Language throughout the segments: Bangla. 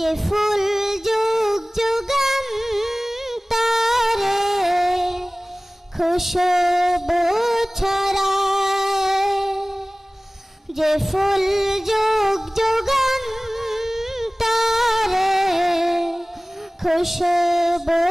যে ফুল যুগ যুগান তারে খুশবু ছড়ায় যে ফুল যুগ যুগান তারে খুশবু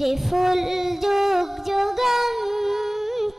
যে ফুল যুগ যুগান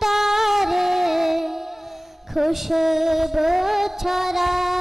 তারে খুশবু ছড়ায়।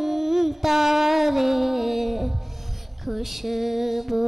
খুশবু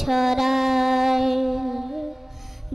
ছড়ায়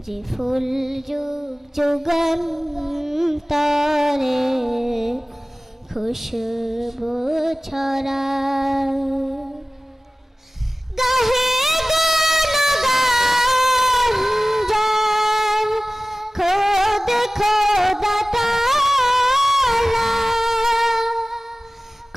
যে ফুল যুগ যুগান তারে খুশবু ছড়ায়।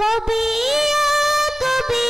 কবি কবি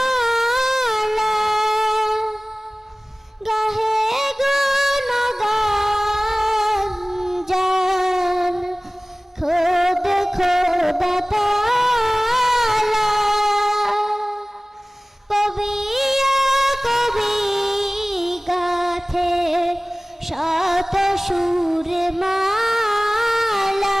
শত সুর মালা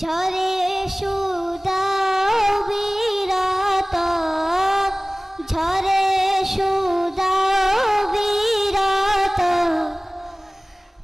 শত সুর ঝরে সুদাও বিরাত,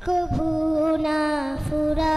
কভু না ফুরায়।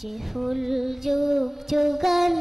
যে ফুল যুগ যুগান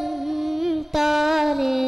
তারে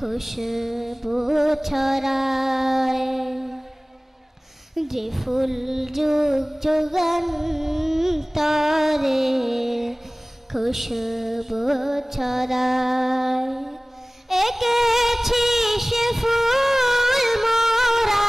খুশবু ছড়ায়। যে ফুল যুগ যুগান তারে খুশবু ছড়ায় এঁকেছি সে ফুল মোরা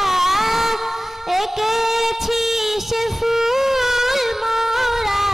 এঁকেছি সে ফুল মোরা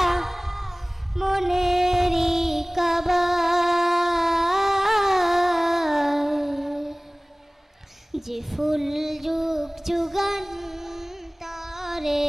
কাবায় যে ফুল যুগ যুগান তারে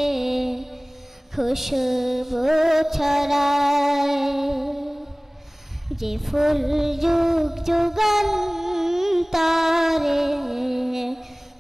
খুশবু ছড়ায় যে ফুল যুগ যুগান তারে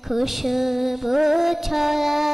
খুশবু ছড়ায়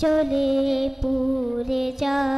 জলে পুরে যায়।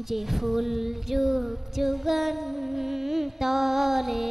যে ফুল যুগ যুগান তরে,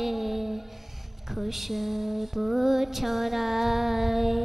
খুশবু ছড়ায়।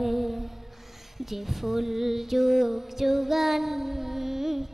যে ফুল যুগ যুগান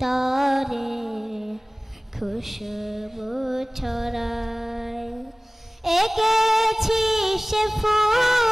তরে, খুশবু ছড়ায়। এঁকেছি সে ফুল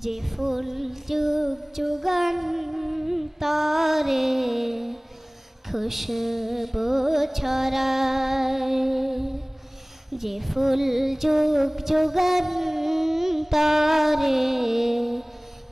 যে ফুল যুগ যুগান তরে খুশবু ছড়ায়। যে ফুল যুগ যুগান তরে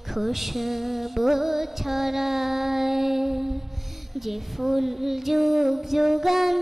খুশবু ছড়ায়। যে ফুল যুগ যুগান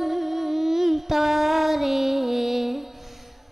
তরে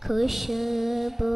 খুশবু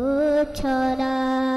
ছড়ায়।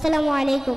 السلام عليكم.